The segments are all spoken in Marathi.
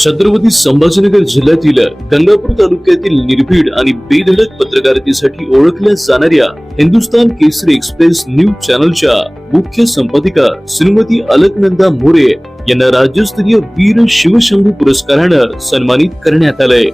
छत्रपती संभाजीनगर जिल्ह्यातील गंगापूर तालुक्यातील निर्भीड आणि बेधडक पत्रकारितेसाठी ओळखल्या जाणाऱ्या हिंदुस्तान केसरी एक्सप्रेस न्यूज चॅनलच्या मुख्य संपादिका श्रीमती अलकनंदा मोरे यांना राज्यस्तरीय वीर शिवशंभू पुरस्कारानं सन्मानित करण्यात आलंय.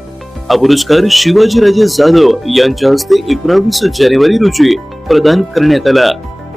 हा पुरस्कार शिवाजीराजे जाधव यांच्या हस्ते एकोणावीस जानेवारी रोजी प्रदान करण्यात आला.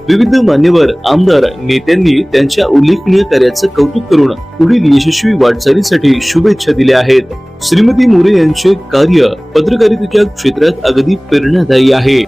विविध मान्यवर आमदार नेत्यांनी त्यांच्या उल्लेखनीय कार्याचं कौतुक करून पुढील यशस्वी वाटचालीसाठी शुभेच्छा दिल्या आहेत. श्रीमती मोरे यांचे कार्य पत्रकारितेच्या क्षेत्रात अगदी प्रेरणादायी आहे.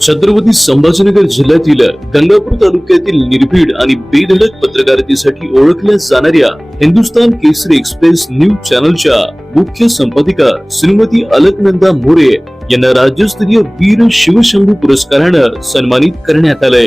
छत्रपती संभाजीनगर जिल्ह्यातील गंगापूर तालुक्यातील निर्भीड आणि बेधडक पत्रकारितेसाठी ओळखल्या जाणाऱ्या हिंदुस्तान केसरी एक्सप्रेस न्यूज चॅनलच्या मुख्य संपादिका श्रीमती अलकनंदा मोरे यांना राज्यस्तरीय वीर शिवशंभू पुरस्कारानं सन्मानित करण्यात आलंय.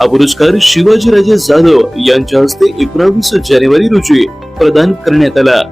हा पुरस्कार शिवाजीराजे जाधव यांच्या हस्ते एकोणावीस जानेवारी रोजी प्रदान करण्यात आला.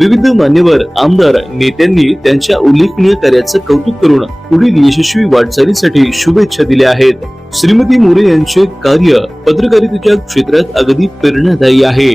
विविध मान्यवर आमदार नेत्यांनी त्यांच्या उल्लेखनीय कार्याचं कौतुक करून पुढील यशस्वी वाटचालीसाठी शुभेच्छा दिल्या आहेत. श्रीमती मोरे यांचे कार्य पत्रकारितेच्या क्षेत्रात अगदी प्रेरणादायी आहे.